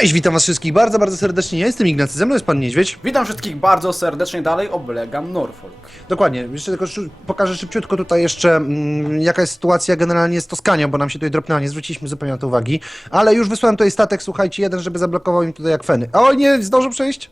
Cześć, witam was wszystkich bardzo, bardzo serdecznie. Ja jestem Ignacy, ze mną jest pan Niedźwiedź. Witam wszystkich bardzo serdecznie, dalej oblegam Norfolk. Dokładnie, jeszcze tylko pokażę szybciutko tutaj jeszcze, mm, jaka jest sytuacja generalnie z Toskanią, bo nam się tutaj dropnęła, nie zwróciliśmy zupełnie na to uwagi. Ale już wysłałem tutaj statek, słuchajcie, jeden, żeby zablokował im tutaj jak feny. O, nie, zdążą przejść?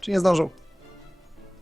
Czy nie zdążą?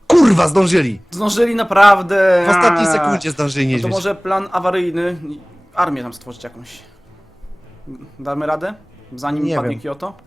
Kurwa, zdążyli! Zdążyli naprawdę... W ostatniej sekundzie zdążyli No to Niedźwiedź. może plan awaryjny, armię tam stworzyć jakąś. Damy radę? Zanim Nie padnie wiem. Kyoto?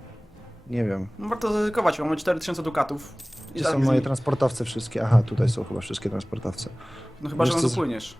Nie wiem, No warto zaryzykować, mamy 4000 dukatów. I gdzie są moje transportowce wszystkie? Aha, tutaj są chyba wszystkie transportowce. No chyba, że Wiesz nam co, dopłyniesz.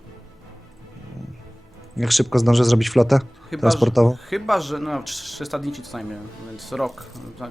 Jak szybko zdążę zrobić flotę Chyba, transportową? Że, chyba, że no 300 dni ci to zajmie, więc rok.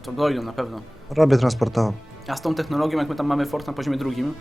To dojdą na pewno. Robię transportową. A z tą technologią, jak my tam mamy fort na poziomie drugim,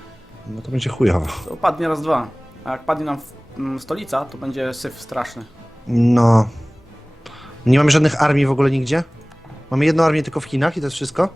No to będzie chujowo. to padnie raz, dwa. A jak padnie nam mm, stolica, to będzie syf straszny. No. Nie mamy żadnych armii w ogóle nigdzie? Mamy jedną armię tylko w Chinach i to jest wszystko?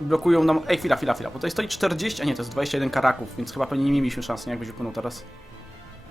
blokują nam... Ej, chwila, chwila, chwila, bo tutaj stoi 40, a nie, to jest 21 karaków, więc chyba pewnie nie mieliśmy szans, nie, jakbyś wypłynął teraz.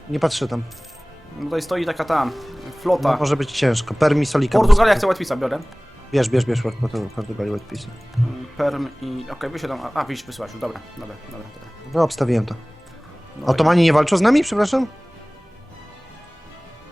Nie patrzę tam. No tutaj stoi taka ta No, flota. może być ciężko. Permi Solika. Portugalia chce łatwisa, biorę. Bierz, bierz, bierz Portu- Portugalii Whitepiece. Mm, Perm i... Okej, wysiadam. A, widzisz, wysyłasz już, dobra, dobra, dobra, dobra. No, obstawiłem to. No, Otomani nie walczą z nami, przepraszam?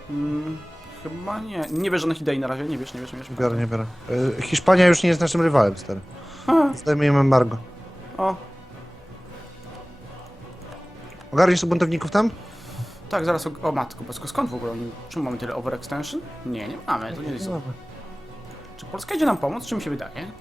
Mm, chyba nie. Nie bierz żadnych idei na razie, nie wiesz, nie wiesz, nie wiesz. Biorę, nie biorę. Y, Hiszpania już nie jest naszym rywalem, stary. Zdejmujemy embargo. O, Ogarniesz tu buntowników tam? tak, zaraz, o, o matko, bo sk- skąd w ogóle oni... Czemu mamy tyle overextension? Nie, nie mamy, to nie jest... No, Czy Polska idzie nam pomóc? Czy mi się wydaje?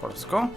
Polsko?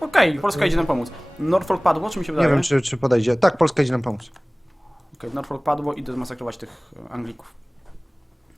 Okej, Polska idzie nam pomóc. Norfolk padło, czy mi się nie wydaje? wiem, czy, czy podejdzie. Tak, Polska idzie nam pomóc. Okej, Norfolk padło, idę zmasakrować tych e, Anglików.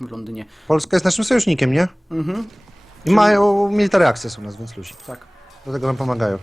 W Londynie. Polska jest naszym sojusznikiem, nie? Mhm, I mają military access u nas, więc luź. tak. Do tego nam pomagają.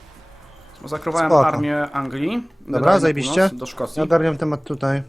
Zmasakrowałem Spoko. armię Anglii. Dobra, zajebiście. północ, Do Szkocji. Ja ogarniam temat tutaj.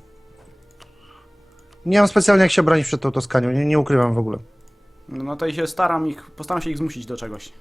Nie mam specjalnie jak się bronić przed tą Toskanią, nie, nie ukrywam w ogóle. No, to i się staram ich, postaram się ich zmusić do czegoś.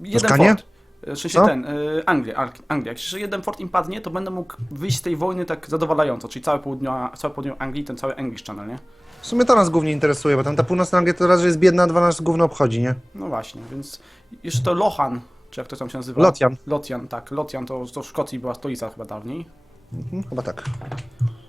Jeden Toskanię? fort. E, W sensie Co? ten, y, Anglia, Ang- Anglia. Jak jeszcze jeden fort im padnie, to będę mógł wyjść z tej wojny tak zadowalająco, czyli całe południe, całe południe Anglii, ten cały English Channel, nie? W sumie to nas głównie interesuje, bo tam ta północna Anglia to raz, że jest biedna, a dwa nas gówno obchodzi, nie? No właśnie, więc jeszcze to Lochan, czy jak to tam się nazywa? Lothian. Lothian, tak. Lothian to, to w Szkocji była stolica chyba dawniej. Mhm, chyba tak.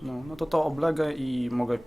No, no to to oblegę i mogę,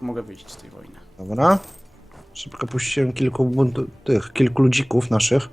mogę wyjść z tej wojny. Dobra. Szybko puściłem kilku buntu, tych, kilku ludzików naszych.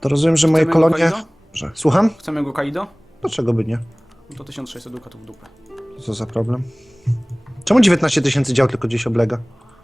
To rozumiem, że moje Chcemy go kolonie... Kaido? Że... Słucham? Chcemy go Kaido? Dlaczego by nie? No to 1600 dukatów w dupę. Co za problem? Czemu 19 tysięcy dział tylko gdzieś oblega?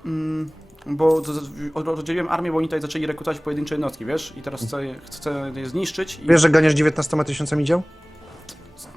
Mm, bo to- to- rozdzieliłem armię, bo oni tutaj zaczęli rekrutować pojedyncze jednostki, wiesz? I teraz chcę, chcę je zniszczyć i... Wiesz, że ganiasz 19 tysiącami dział?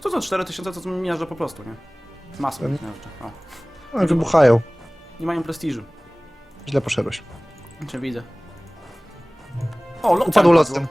To za 4000 to miażdża po prostu, nie? Masą Pewnie. O. No, wybuchają. Nie mają prestiżu. Źle poszedłeś. Cię widzę. O, Lothian Upadł padło. losem.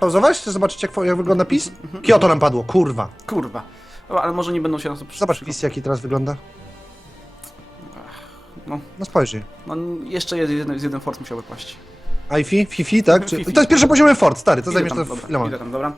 Pauzowałeś? Chcesz zobaczyć, jak, jak wygląda PiS? Kyoto nam padło, kurwa. Kurwa. O, ale może nie będą się na to przy- Zobacz PiS, jaki teraz wygląda. No. No spojrzyj. No, jeszcze jeden, jest jeden fort musiał wypaść. IFI? Fifi, tak? Czy... Fifi. To jest pierwszy poziomy fort, stary, to Idę zajmiesz tam, to w dobra, ile tam, dobra.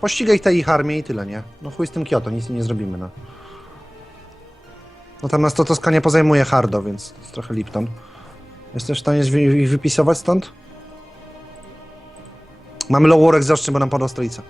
Pościgaj te ich armię i tyle, nie? No chuj z tym Kyoto, nic nie zrobimy, no. Natomiast to Toskania pozajmuje hardo, więc to jest trochę Lipton. Jesteś w stanie zwi- ich wypisować stąd? Mamy low worek zaoszczyn, bo nam padła stolica.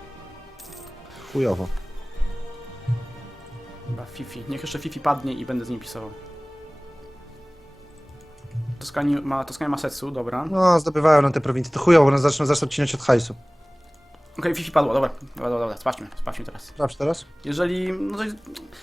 Chujowo. Dobra, Fifi. Niech jeszcze Fifi padnie i będę z nim pisował. Toskani ma, Toskania ma Setsu, dobra. Okej, No, zdobywają na te prowincje. To chujowo, bo nas zaczną zaraz odcinać od hajsu. Fifi padło, dobra. Dobra, dobra, dobra. Sprawdźmy, sprawdźmy teraz. Sprawdź teraz. Jeżeli... No to,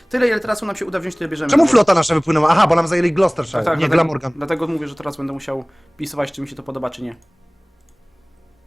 tyle, ile teraz nam się uda wziąć, tyle bierzemy. Czemu flota nasza wypłynęła? Aha, bo nam zajęli Gloucestershire, Tak, tak, nie Glamorgan. dlatego mówię, że teraz będę musiał pisować, czy mi się to podoba, czy nie.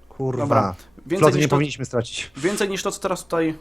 Kurwa. Dobra. Floty niż nie to- powinniśmy stracić. Więcej niż to, co teraz tutaj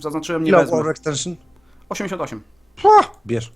zaznaczyłem, nie Ile wezmę. war extension? 88. Pua, Bierz.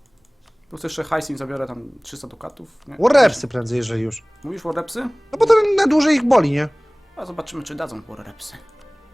Plus jeszcze hajs im zabiorę tam 300 dukatów. Nie? Warrepsy prędzej, jeżeli już. Mówisz Warrepsy? No bo to na dłużej ich boli, nie? A zobaczymy, czy dadzą Warrepsy.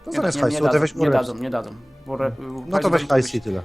To Nie, zamiast nie, hajsu, nie, to dadzą, weź nie Warrepsy. dadzą, nie dadzą. No to weź hajs i tyle.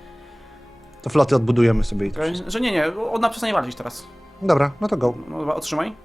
To floty odbudujemy sobie i wszystko. Że nie, nie, ona przestanie walczyć teraz. Dobra, no to go. No dobra, otrzymaj.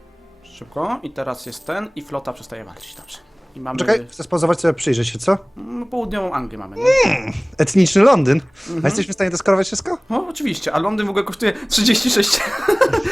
Szybko. I teraz jest ten i flota przestaje walczyć, dobrze. I mamy Czekaj, chcę spauzować sobie, przyjrzeć się, co? mm, południową Anglię mamy. Nie? Etniczny Londyn. A jesteśmy w stanie to skorować wszystko? No oczywiście, a Londyn w ogóle kosztuje 36.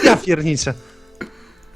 Ja pierniczę.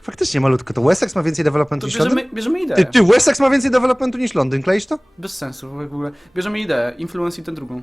Faktycznie malutko. To Wessex ma więcej To developmentu niż Londyn? bierzemy, bierzemy Ty, ideę. ty, Wessex ma więcej developmentu niż Londyn, kleisz to? Bez sensu w ogóle. Bierzemy ideę, influence i tę drugą.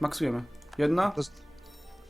Maksujemy. Jedna. To jest-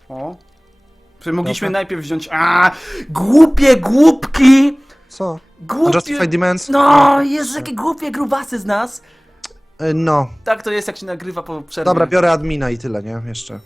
O. Czy Mogliśmy najpierw wziąć. A, Głupie głupki! Co? Głupie. Justified Demands? No, jest jakie głupie grubasy z nas. E, No. Tak to jest, jak się nagrywa po przerwie. Dobra, biorę admina i tyle, nie? Jeszcze.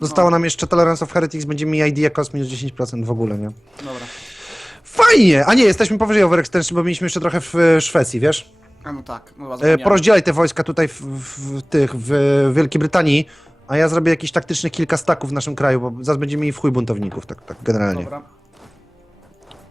Zostało nam jeszcze Tolerance of Heretics, będzie mi ID jako minus 10% w ogóle, nie? Dobra. Fajnie! A nie, jesteśmy powyżej overextension, bo mieliśmy jeszcze trochę w e, Szwecji, wiesz? A no tak, no E, zapomniałem. porozdzielaj te wojska tutaj w, w, w tych, w Wielkiej Brytanii, a ja zrobię jakiś taktyczny kilka staków w naszym kraju, bo zaraz będziemy mieli w chuj buntowników, tak, tak generalnie. Dobra.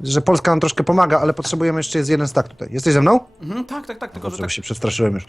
Że Polska nam troszkę pomaga, ale potrzebujemy jeszcze jest jeden stak tutaj. Jesteś ze mną? Mhm, tak, tak, tak, tylko że Dobrze, tak się przestraszyłem już.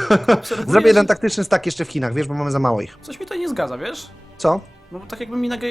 Zrobię jeden że taktyczny stak jeszcze w Chinach, wiesz, bo mamy za mało ich. Coś mi to nie zgadza, wiesz? Co? No bo tak jakby mi nagle...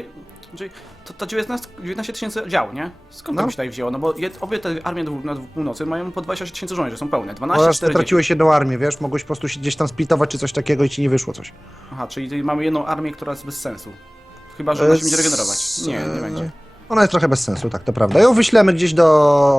Czyli to, to 19 19 tysięcy dział, nie? Skąd No. to mi się tutaj wzięło? No bo je, obie te armie na, na północy mają po 20 tysięcy żołnierzy, są pełne. 12, Oraz 40. straciłeś jedną armię, wiesz, mogłeś po prostu się gdzieś tam splitować czy coś takiego i ci nie wyszło coś. Aha, czyli mamy jedną armię, która jest bez sensu. Chyba, że ona się będzie regenerować. Nie, nie będzie. Ona jest trochę bez sensu, tak, to prawda. Ją wyślemy gdzieś do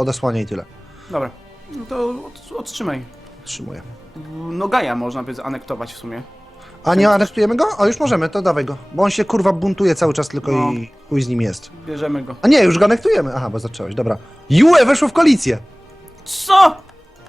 odesłania i tyle. Dobra. No to od, odtrzymaj. Trzymuję. Nogaja można by zanektować w sumie. A nie anektujemy go? O, już możemy, to dawaj go. Bo on się kurwa buntuje cały czas tylko No. i chuj z nim jest. Bierzemy go. A nie, już go anektujemy. Aha, bo zacząłeś, dobra. UE weszło w koalicję. Co?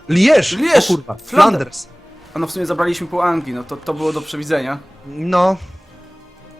Liège! Liège! O kurwa, Flanders. Flanders. A no w sumie zabraliśmy pół Anglii, no to, to było do przewidzenia. No.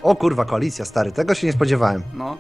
O kurwa, koalicja, stary, tego się nie spodziewałem. No.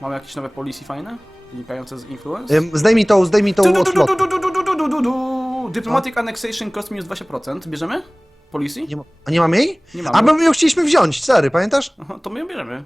Mamy jakieś nowe policy fajne? Wynikające z influence? Ym, Zdejmij tą, zdejmij tą od du. Diplomatic annexation cost minus 20%. Bierzemy? Policy? Nie ma, a nie mamy jej? Nie mamy. A my ją chcieliśmy wziąć, stary, pamiętasz? Aha, to my ją bierzemy.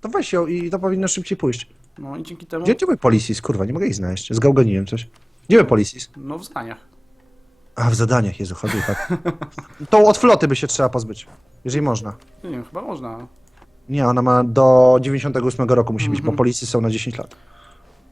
To weź ją i to powinno szybciej pójść. No i dzięki temu... Gdzie gdzie były policies? Kurwa, nie mogę ich znaleźć. Zgałganiłem coś. Gdzie były policies? No w zdaniach. A, w zadaniach, Jezu, chodzi tak. Tą od floty by się trzeba pozbyć. Jeżeli można. Nie wiem, chyba można. Nie, ona ma do 98 roku musi być, bo Mhm. policji są na 10 lat.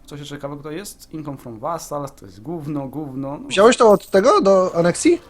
Coś jeszcze ciekawego to jest? Income from vassals, to jest gówno, gówno. No, Wziąłeś to od tego do aneksji?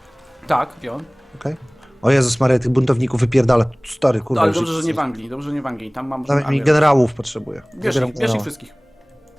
tak, wiem. Okej. O Jezus Maria, tych buntowników wypierdala. Stary, No, kurwa. ale już dobrze, ich- że nie w Anglii, dobrze, że nie w Anglii. Tam mam... Nawet mi generałów potrzebuję. Wybieram ich, bierz ich generała. wszystkich.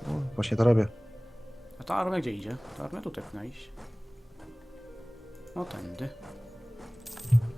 No, Właśnie to robię. A ta armia gdzie idzie? Ta armia tutaj powinna iść. No tędy.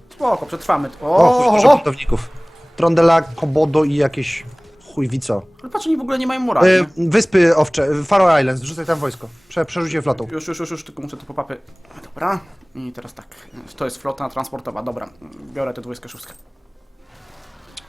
Spoko, przetrwamy. O, O, o, dużo o! buntowników. Trondela, Kobodo i jakieś chujwico. Ale patrz, oni w ogóle nie mają morali. Y, wyspy owcze, Faroe Islands, wrzucaj tam wojsko. Prze, przerzuć je flotą. Już, już, już, już, tylko muszę te popapy. Dobra. I teraz tak. To jest flota transportowa. Dobra. Biorę te 26.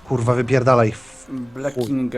Kurwa, wypierdalaj ich. Black King.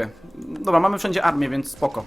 Dobra, mamy wszędzie armię, więc spoko.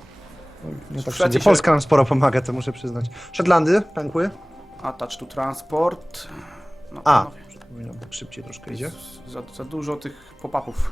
Nie tak Szwecji wszędzie. się- Polska nam sporo pomaga, to muszę przyznać. Szetlandy, pękły. Attach to transport. No, A. panowie, Powinno tak szybciej troszkę idzie. Za, za dużo tych popapów.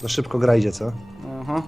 Za szybko gra idzie, co? Aha.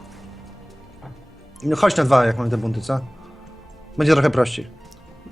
No chodź na dwa, jak mamy te bunty, co? Będzie trochę prościej.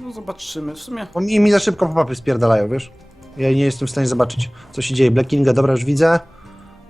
No zobaczymy. W sumie. Bo mi, mi za szybko popapy spierdalają, wiesz? Ja nie jestem w stanie zobaczyć, co się dzieje. Black Kinga, dobra, już widzę.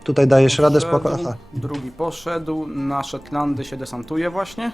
Tutaj dajesz radę, spoko. Aha, Drugi poszedł. Na Szetlandy się desantuje właśnie.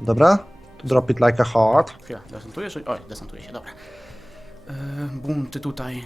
dobra. Drop it like a heart. Chwila, desantuje się? Oj, desantuje się, dobra. E, bunty tutaj.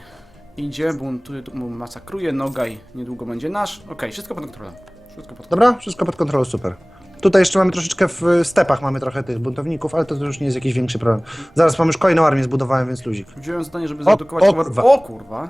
Idzie, bunty tu masakruje. Nogaj niedługo będzie nasz. Okej, wszystko pod kontrolą. Wszystko pod kontrolą. Dobra, wszystko pod kontrolą, super. Tutaj jeszcze mamy troszeczkę w stepach, mamy trochę tych buntowników, ale to już nie jest jakiś większy problem. Zaraz mam już kolejną armię zbudowałem, więc luzik. Wziąłem zadanie, żeby zredukować... o, kurwa. o kurwa.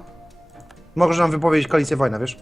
Możesz nam wypowiedzieć koalicję wojna, wiesz?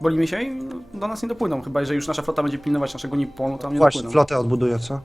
Boli mi się i no, do nas nie dopłyną, chyba że już nasza flota będzie pilnować naszego Nipponu, tam nie Właśnie, dopłyną. flotę odbuduję, co?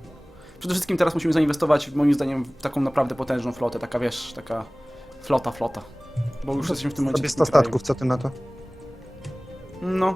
Przede wszystkim teraz musimy zainwestować, moim zdaniem, w taką naprawdę potężną flotę, taka wiesz, taka flota, flota. Bo już jesteśmy w tym momencie Sobie takim 100 krajem. statków, co ty na to? No.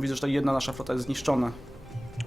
Widzę, że ta jedna nasza flota jest zniszczona.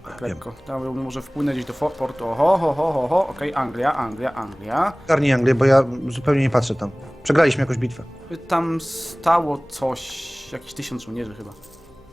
Tak Wiem. lekko. Tam może wpłynąć gdzieś do fo- portu. Oho, ho, ho, ho, ho. Okej, Anglia, Anglia, Anglia. Garnij Anglię, bo ja zupełnie nie patrzę tam. Przegraliśmy jakąś bitwę. Tam stało coś, jakiś tysiąc żołnierzy chyba.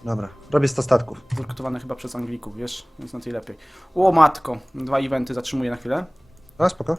Dobra, robię 100 statków. Zrekrutowane chyba przez Anglików, wiesz? Więc na tej lepiej. O matko, dwa eventy zatrzymuję na chwilę. A, spoko.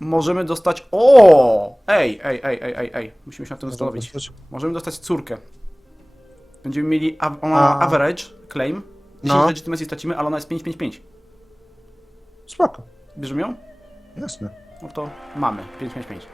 Możemy dostać... O! Ej, ej, ej, ej, ej, ej. Musimy się nad tym zastanowić. Możemy dostać córkę. Będziemy mieli a, ona A. average claim. 10 No. legitymacji stracimy, ale ona jest 555. Spoko, Bierzemy ją? jasne. No to mamy 555.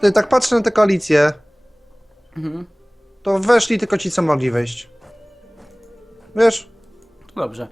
Ty, tak patrzę na tę koalicję, Mhm. to weszli tylko ci, co mogli wejść. Wiesz, To dobrze.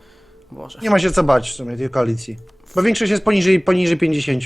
Boże, nie ma się co bać w sumie tej koalicji. Bo większość jest poniżej, poniżej 50.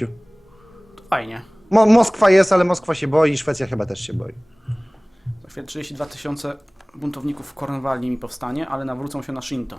to fajnie. Mo Moskwa jest, ale Moskwa się boi, Szwecja chyba też się boi. Za chwilę 32 tysiące buntowników w Kornwalii mi powstanie, ale nawrócą się na Shinto.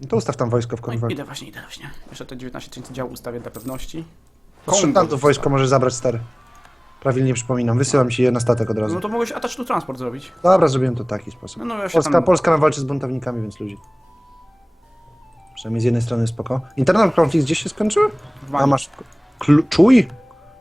No to ustaw tam wojsko w No, Kornwalii. idę właśnie, idę właśnie. Jeszcze te 19 tysięcy dział ustawię dla pewności. Szotlandów wojsko może zabrać stary. Prawilnie przypominam, wysyłam ci je na statek od razu. No to mogłeś attach to transport zrobić. Dobra, zrobiłem to taki sposób. No, no ja Polska, tam... Polska walczy z buntownikami, więc ludzi. Przynajmniej z jednej strony spoko. Internal Conflict gdzieś się skończył? A masz... Klu- czuj?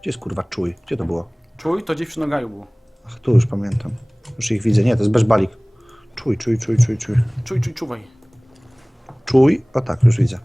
Gdzie jest kurwa czuj? Gdzie to było? Czuj, to gdzieś przy Nogaju było. Ach, tu już pamiętam. Już ich widzę. Nie, to jest Beszbalik. Czuj, czuj, czuj, czuj, czuj. Czuj, czuj, czuwaj. Czuj. O tak, już widzę.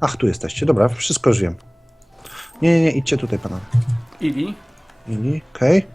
Ach, tu jesteście. Dobra, wszystko już wiem. Nie, nie, nie, idźcie tutaj, panowie. Ili. Ili, okej.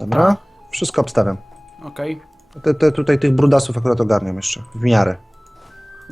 Dobra. Wszystko obstawiam. Okej. Te, te, tutaj tych brudasów akurat ogarniam jeszcze. W miarę.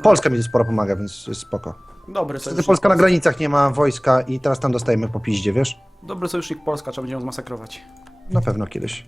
Polska mi tu sporo pomaga, więc jest spoko. Dobry Wtedy sojusznik. Polska na granicach nie ma wojska i teraz tam dostajemy po piździe, wiesz? Dobry sojusznik Polska, trzeba będzie ją zmasakrować. Na pewno kiedyś.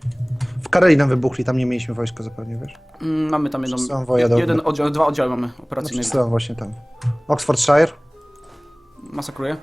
W Kareli nam wybuchli, tam nie mieliśmy wojska zapewne, wiesz? Mm, mamy tam jedną... Przesyłam woja do- jeden oddział, dwa oddziały mamy No operacyjne. przesyłam właśnie tam. Oxfordshire? Masakruję.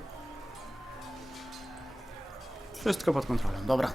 Wszystko pod kontrolą. Dobra.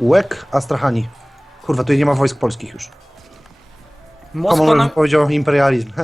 Łek, Astrachani. Kurwa, tutaj nie ma wojsk polskich już. Moskwa Komu nam... powiedział imperializm.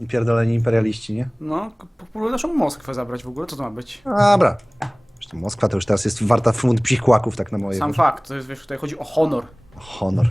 I pierdoleni imperialiści, nie? No, próbuję naszą Moskwę zabrać w ogóle. Co to ma być? Dobra. Zresztą Moskwa to już teraz jest warta front psich kłaków, tak na moje. Sam fakt. To jest, wiesz, tutaj chodzi o honor. Honor.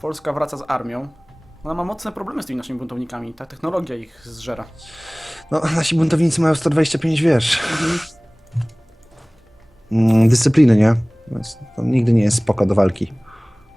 Polska wraca z armią. Ona ma mocne problemy z tymi naszymi buntownikami. Ta technologia ich zżera. No, nasi buntownicy mają 125, wiesz. Mm, dyscypliny, nie? Więc to nigdy nie jest spoko do walki.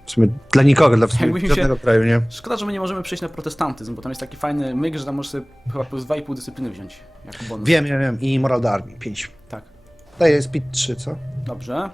W sumie dla nikogo, dla Jakbyśmy się- żadnego kraju, nie? Szkoda, że my nie możemy przejść na protestantyzm, bo tam jest taki fajny myk, że tam możesz sobie chyba plus 2,5 dyscypliny wziąć jako bonus. Wiem, wiem, wiem. I moral do armii, 5. Tak. Daje speed 3, co? Dobrze.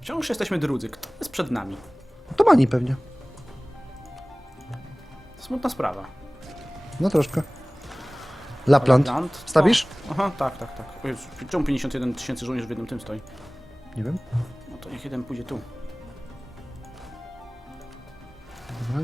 Wciąż jesteśmy drudzy. Kto jest przed nami? Otomani pewnie. Smutna sprawa. No troszkę. Lapland. Lapland. Stawisz? O, aha, tak, tak, tak. O Jezu, czemu 51 tysięcy żołnierzy w jednym tym stoi? Nie wiem. No to niech jeden pójdzie tu.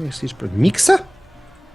Niech liczby. Mikse?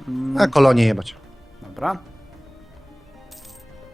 Mm, A, kolonie jebać. Dobra.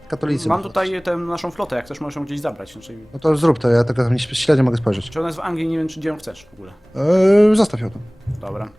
Katolicy. Mam tutaj tę naszą flotę, jak chcesz możesz ją gdzieś zabrać. Znaczy, No to zrób to, ja tego tam średnio mogę spojrzeć. czy ona jest w Anglii, nie wiem czy gdzie ją chcesz w ogóle. Eee, zostaw ją tam. Dobra.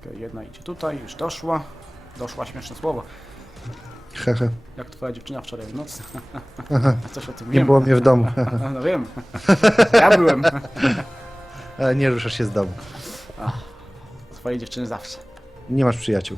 Okej, jedna idzie tutaj, już doszła. Doszła, śmieszne słowo. Hehe. Jak twoja dziewczyna wczoraj w nocy. Coś o tym Nie wiem. było mnie w domu. No wiem. Ja byłem. Ale nie ruszasz się z domu. Twojej dziewczyny zawsze. Nie masz przyjaciół.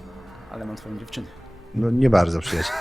Ale mam twoją dziewczynę. No nie bardzo przyjaciół.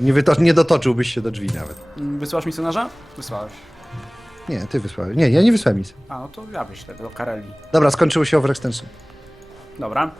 Nie, wyto- nie dotoczyłbyś się do drzwi nawet. Mm, Wysyłasz misjonarza? Wysłałeś. Nie, ty wysłałeś. Nie, ja nie wysłałem nic. A, no to ja wyślę do Kareli. Dobra, skończyło się overextension. Dobra.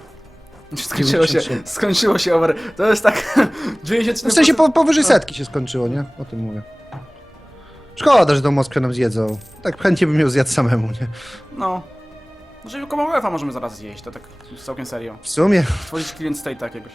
Skończyło się, skończyło się over. To jest tak... 90 W sensie po, powyżej setki się skończyło, nie? O tym mówię. Szkoda, że tą Moskwę nam zjedzą. Tak chętnie bym ją zjadł samemu, nie? No. Może Commonwealtha możemy zaraz zjeść, to tak całkiem serio. W sumie. Tworzyć klient state jakiegoś.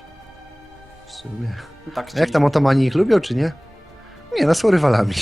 W sumie. No tak, A jak chcieli. tam otomani ich lubią, czy nie? Nie, no są rywalami.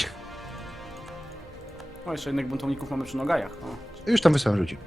O, jeszcze jednych buntowników mamy przy Nogajach. O. Już tam wysłałem ludzi.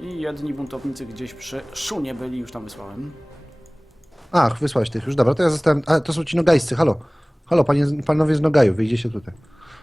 I jedni buntownicy gdzieś przy Szunie byli, już tam wysłałem. Ach, wysłałeś tych już. Dobra, to ja zostałem... A, to są ci nogajscy, halo. Halo, panie, panowie z Nogaju, wyjdziecie tutaj.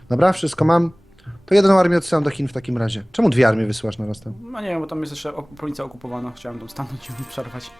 Dobra, wszystko mam. To jedną armię odsyłam do Chin w takim razie. Czemu dwie armie wysyłasz na raz tam? No nie wiem, bo tam jest jeszcze ok- prowincja okupowana. Chciałem tam stanąć i przerwać.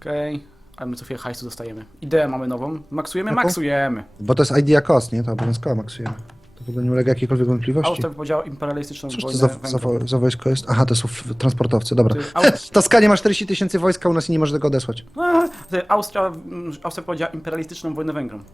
Okej. Ale my co chwilę hajsu dostajemy. Ideę mamy nową. Maksujemy? Jaką? Maksujemy. Bo to jest idea cost, nie? To obowiązkowo maksujemy. To w ogóle nie ulega jakiejkolwiek wątpliwości. Austria powiedziała imperialistyczną Cóż to wojnę za, za, Węgrów. wo- za wojsko jest? Aha, to są f- transportowcy, dobra. Ty, Aust- Toskanie ma 40 tysięcy wojska u nas i nie może tego odesłać. A, ty, Austria, mm, Austria powiedziała imperialistyczną wojnę Węgrom.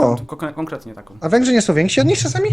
O, Kon- konkretnie taką. a Węgrzy nie są więksi od nich czasami?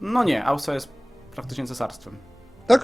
No nie, Austria jest praktycznie cesarstwem. Tak?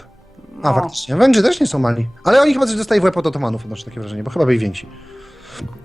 A, No, faktycznie. Węgrzy też nie są mali. Ale oni chyba coś dostają w łeb od Otomanów, odnoszę takie wrażenie, bo chyba byli więksi.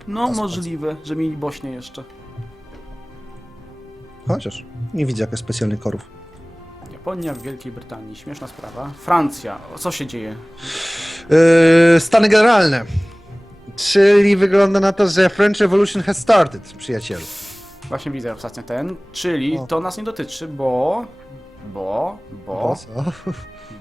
no możliwe, że mieli Bośnię jeszcze. Chociaż nie widzę jakichś specjalnych korów. Japonia w Wielkiej Brytanii, śmieszna sprawa. Francja, o, co się dzieje? Yy, Stany generalne. Czyli wygląda na to, że French Revolution has started, przyjacielu. Właśnie widzę ostatnio ten, czyli O. to nas nie dotyczy, bo... Bo... Bo Bo... co?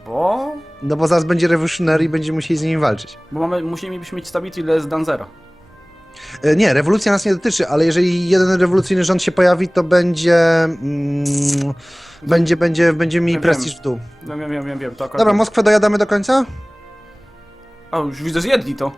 Bo... No bo zaraz będzie rewolutionary i będziemy musieli z nimi walczyć. Bo mamy, musielibyśmy mieć stability less than zero. E, Nie, rewolucja nas nie dotyczy, ale jeżeli jeden rewolucyjny rząd się pojawi, to będzie. Mm, będzie, będzie, będzie mieli Wiem, prestiż w dół. Wiem, wiem, wiem, wiem, wiem to akurat... Dobra, Moskwę dojadamy do końca? O, już widzę, zjedli to.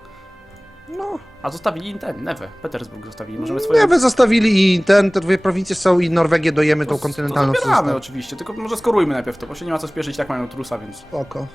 No. A zostawili ten, Newę, Petersburg zostawili. Możemy swoje... Nie, wy zostawili i ten, te dwie prowincje są i Norwegię dojemy tą kontynentalną. To zabieramy oczywiście, tylko może skorujmy najpierw to, bo się nie ma co spieszyć, tak mają trusa, więc... Spoko.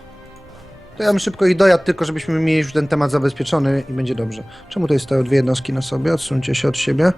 To ja bym szybko ich dojadł, tylko żebyśmy mieli już ten temat zabezpieczony i będzie dobrze. Czemu tutaj stoją dwie jednostki na sobie? Odsuńcie się od siebie.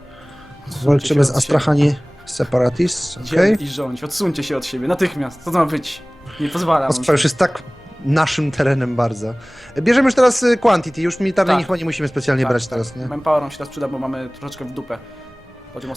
Walczymy z Astrachani Separatists, okej? Dziel i rządź, odsuńcie się od siebie, natychmiast, co to ma być? Nie pozwalam. Moskwa już jest tak naszym terenem bardzo. Bierzemy już teraz y, quantity, już militarnej Tak. chyba nie musimy specjalnie brać teraz, nie? Manpower się teraz przyda, bo mamy troszeczkę w dupę.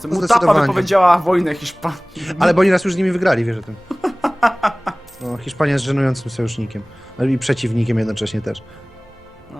No Mutapa wypowiedziała wojnę Hiszpanii. Ale bo oni nas już z nimi wygrali, wiesz o tym. No, Hiszpania jest żenującym sojusznikiem. No I przeciwnikiem jednocześnie też.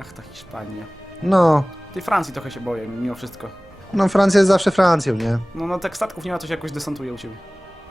Ach, ta Hiszpania. No, Tej Francji trochę się boję, mimo wszystko. no Francja jest zawsze Francją, nie? No, no tak statków nie ma, to się jakoś desantuje u ciebie.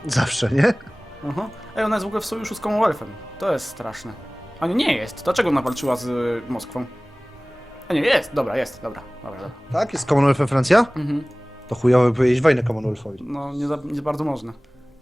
Zawsze, nie? Aha. Ej, ona jest w ogóle w sojuszu z Commonwealthem. To jest straszne. A nie, nie jest. Dlaczego ona walczyła z y, Moskwą? A nie, jest. Dobra, jest. Dobra, dobra, dobra. Tak, jest Commonwealth Francja? Mhm. To chujowo powiedzieć wojnę Commonwealthowi. No, nie za, nie bardzo można.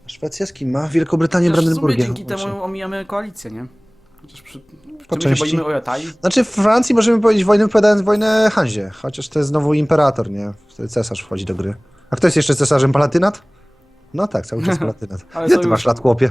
Szwecja z kim ma? Wielką Brytanię, Chociaż w sumie Brandenburgię. dzięki temu omijamy koalicję, nie? Chociaż przy, przy się części. boimy o Jatai. Znaczy w Francji możemy powiedzieć wojnę wypowiadając wojnę Hanzie, chociaż to jest znowu imperator, nie? Wtedy cesarz wchodzi do gry. A kto jest jeszcze cesarzem Palatynat? No tak, cały czas Palatynat. Ale Ile ty masz lat, chłopie?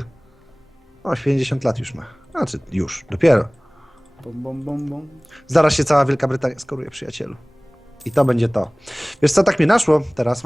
O, 50 lat już ma. Znaczy już, dopiero. Bom, bom, bom, bom. Zaraz się cała Wielka Brytania skoruje, przyjacielu. I to będzie to. Wiesz co, tak mi naszło teraz.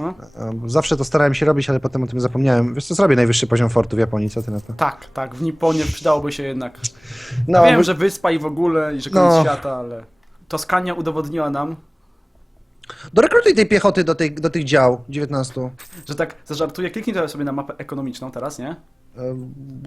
Zawsze to starałem się robić, ale potem o tym zapomniałem. Wiesz co, zrobię najwyższy poziom fortu w Japonii, co ty na to? Tak, tak, w Niponie przydałoby się jednak. No, Wiem, że wyspa i w ogóle, i że koniec No. świata, ale... Toskania udowodniła nam, dorekrutuj tej piechoty do, tej, do tych dział, 19. że tak zażartuję, kliknij sobie na mapę ekonomiczną teraz, nie? E,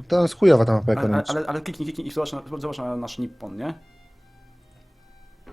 To jest chujowa ta mapa Ale, ekonomiczna. ale, ale kliknij, kliknij i zobacz na, zobacz na nasz Nippon, nie?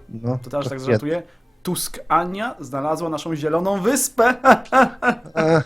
No, To teraz tak jest- zażartuję. Tuskania znalazła naszą zieloną wyspę. Eee,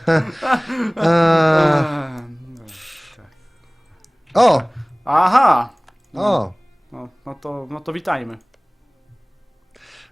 o! Aha! No, O! no, no, to, no to witajmy.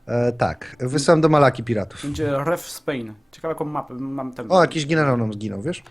E, tak, wysłałem do Malaki piratów. Będzie Ref Spain. Ciekawe jaką mapę mam ten. O, jakiś generał nam zginął, wiesz?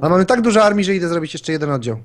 Ale mamy tak dużo armii, że idę zrobić jeszcze jeden oddział.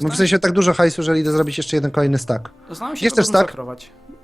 Mam w sensie tak dużo hajsu, że idę zrobić jeszcze jeden kolejny stack. Zastanawiam się, Gdzie co chcesz bym tak?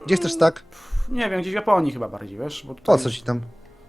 Gdzie chcesz stack? Nie wiem, gdzieś w Japonii chyba bardziej, wiesz? Bo tutaj, Po co ci tam?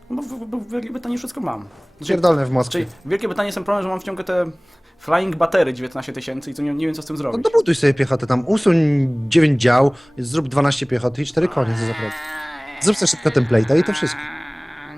Bo w, w, w Wielkiej Brytanii wszystko mam. Znaczy, Pierdolne w Moskwie. czyli w Wielkiej Brytanii jest ten problem, że mam wciągle te Flying Battery 19 tysięcy i to nie, nie wiem co z tym No zrobić. dobuduj sobie piechotę tam, usuń 9 dział, zrób 12 piechoty i 4 konie, za problem. Zrób sobie szybko template'a i to wszystko.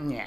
Nie.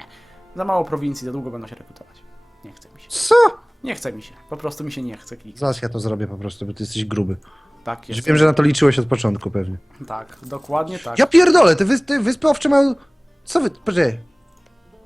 Za mało prowincji, za długo będą się rekrutować. Nie chce mi się. Co? Nie chce mi się. Po prostu mi się nie chce klikać. Zaraz ja to zrobię po prostu, bo ty jesteś gruby. Tak jest. wiem, że na to liczyłeś od początku pewnie. Tak, dokładnie tak. Ja pierdolę, te, wys te wyspy owcze mają... Co wy... Poczekaj.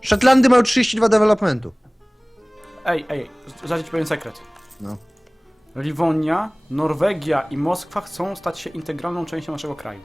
Szetlandy mają 32 developmentu. Ej, ej, zdradź ci pewien sekret. No. Liwonia, Norwegia i Moskwa chcą stać się integralną częścią naszego kraju.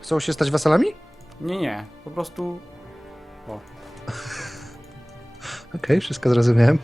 Chcą się stać wasalami? Nie, nie, po prostu... O, Okej, wszystko zrozumiałem.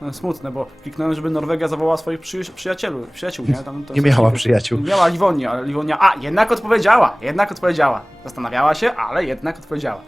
no, smutne, bo kliknąłem, żeby Norwegia zawołała swoich przy, przyjacielu, przyjaciół, nie? Tam, Nie miała ci- przyjaciół. Miała Liwonia, ale Liwonia... A, jednak odpowiedziała, jednak odpowiedziała. Zastanawiała się, ale jednak odpowiedziała.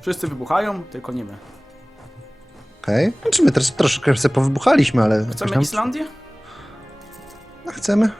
Wszyscy wybuchają, tylko nie my. Okej. Znaczy my też troszkę sobie powybuchaliśmy, ale... Chcemy tam- Islandię? No, chcemy.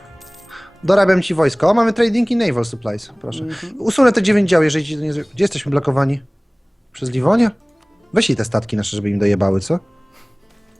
Dorabiam ci wojsko. O, mamy trading i naval supplies, proszę. Mhm. Usunę te 9 dział, jeżeli ci to nie... zro- Gdzie jesteśmy blokowani? Przez Liwonię? Weź jej te statki nasze, żeby im dojebały, co?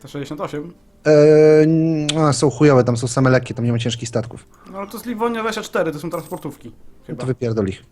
To 68. Eee, a, są chujowe, tam są same lekkie, tam nie ma ciężkich statków. No ale to jest Liwonia 24, to są transportówki. No Chyba. to wypierdol ich.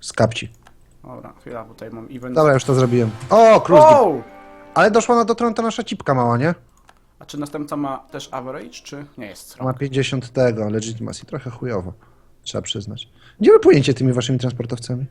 Z kapci. Dobra, chwila, bo tutaj mam event. Dobra, już to zrobiłem. O, Cruz! Wow! Ale doszła na do tronu ta nasza cipka mała, nie? A czy następca ma też average, czy nie jest Ma strong? 50 tego, legitimacy. Trochę chujowo. Trzeba przyznać. Gdzie wy płyniecie tymi waszymi transportowcami?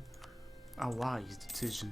A wise decision.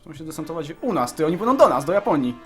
Chcą się desantować u nas, ty, oni płyną do nas, do Japonii.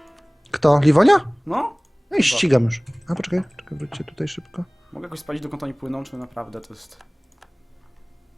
Kto? Liwonia? No? No i ścigam już. A poczekaj, czekaj, wróćcie tutaj szybko. Mogę jakoś spalić, dokąd oni płyną, czy naprawdę to jest...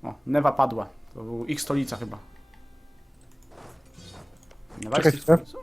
O, Newa padła. To był ich stolica chyba. Nie Czekaj chwilę. stolicą?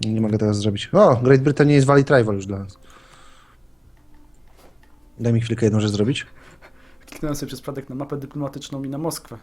Nie mogę tego zrobić. O, Great Britain jest Valley Tribal już dla nas. Daj mi chwilkę jedną rzecz zrobić. Kliknąłem sobie przez przypadek na mapę dyplomatyczną i na Moskwę.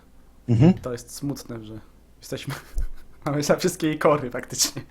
Mhm. To jest smutne, że jesteśmy... Mamy za wszystkie jej kory praktycznie.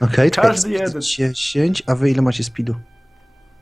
Okej, czekaj. Każdy jeden. 10, a wy ile macie speedu?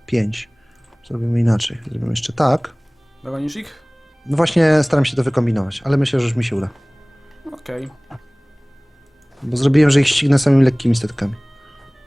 5. Zrobimy inaczej. Zrobimy jeszcze tak. Dogonisz ich? No właśnie staram się to wykombinować, ale myślę, że już mi się uda. Okej. Bo zrobiłem, że ich ścignę samymi lekkimi statkami.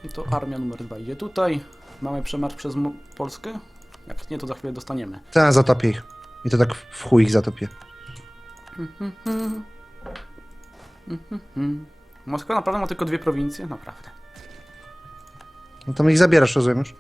I to armia numer dwa idzie tutaj. Mamy przemarsz przez Mo- Polskę? Jak nie, to za chwilę dostaniemy. Teraz zatopię ich. I to tak w chuj ich zatopię. Hmm. Moskwa naprawdę ma tylko dwie prowincje? Naprawdę. No to my ich zabierasz, rozumiem już?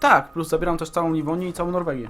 Tak, plus zabieram też całą Liwonię i całą Norwegię.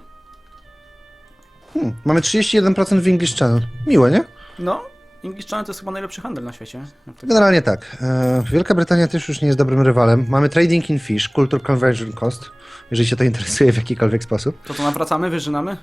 Hmm, mamy 31% w English Channel. Miłe, nie? No, English Channel to jest chyba najlepszy handel na świecie. Tak- Generalnie tak. E, Wielka Brytania też już nie jest dobrym rywalem. Mamy Trading in Fish, Culture Conversion Cost, jeżeli cię to interesuje w jakikolwiek sposób. To to nawracamy, wyżynamy?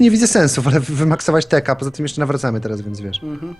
Nie widzę sensu, ale wymaksować teka, poza tym jeszcze nawracamy teraz, więc wiesz. Mhm.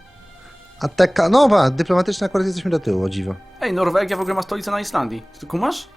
A teka, no ba, dyplomatycznie akurat jesteśmy do tyłu, o dziwo. Ej, Norwegia w ogóle ma stolicę na Islandii. Ty kumasz?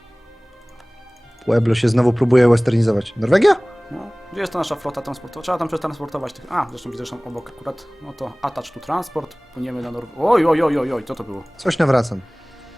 Pueblo się znowu próbuje westernizować. Norwegia? No, gdzie jest to nasza flota transportowa? Trzeba tam przetransportować tych... A, zresztą widzę, że obok akurat, no to attach tu transport, płyniemy na Norwegię. Oj, oj, oj, oj, oj, co to było? Coś nawracam.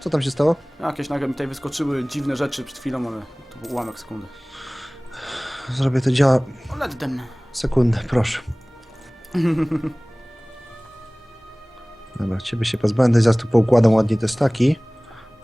Co tam się stało? Jakieś nagle mi tutaj wyskoczyły dziwne rzeczy przed chwilą, ale to był ułamek sekundy. Zrobię to działa. O, let them. Sekundę, proszę. Dobra, ciebie się pozbędę, zaraz tu poukładam ładnie te staki.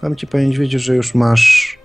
Mam ci powiedzieć, wiedzieć, że już masz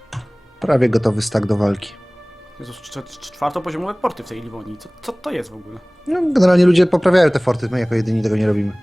prawie gotowy stak do walki. Jezus, cz- cz- czwartopoziomowe porty w tej Liwonii. Co, co to jest w ogóle? No, generalnie ludzie poprawiają te forty, my jako jedyni tego nie robimy.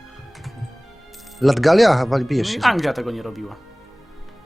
Latgalia? Bijesz No się. i Anglia tego nie robiła.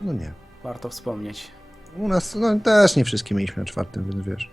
No nie. Warto wspomnieć. U nas no, też nie wszystkie mieliśmy na czwartym, więc wiesz.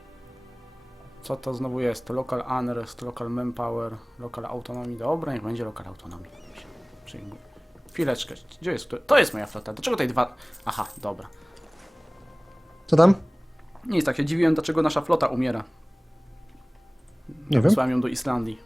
Co to znowu jest? To local unrest, local manpower, local autonomy. Dobra, niech będzie local autonomy. Przyjmuję. Chwileczkę. Gdzie jest? to? To jest moja flota. Dlaczego tutaj dwa... Aha, dobra. Co tam? Nic, tak się dziwiłem, dlaczego nasza flota umiera. Nie wiem. Wysłałem ją do Islandii.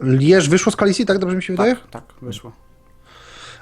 Lierz wyszło z koalicji, tak dobrze mi się wydaje? Tak, tak, wyszło.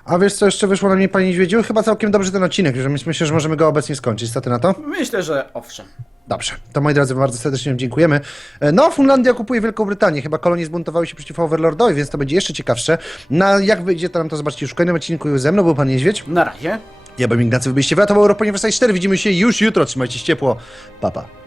A wiesz co jeszcze wyszło na mnie, panie Niedźwiedziu? Chyba całkiem dobrze ten odcinek, że myślę, że możemy go obecnie skończyć. Co ty na to? Myślę, że owszem. Dobrze, to moi drodzy, bardzo serdecznie wam dziękujemy. E, No, Finlandia okupuje Wielką Brytanię. Chyba kolonie zbuntowały się przeciwko Overlordowi, więc to będzie jeszcze ciekawsze. Na jak wyjdzie, to nam to zobaczcie już w kolejnym odcinku. Ze mną był pan Niedźwiedź. Na razie. Ja byłem Ignacy, byliście w był Europa Uniwersytet 4. Widzimy się już jutro. Trzymajcie się ciepło. Pa, pa.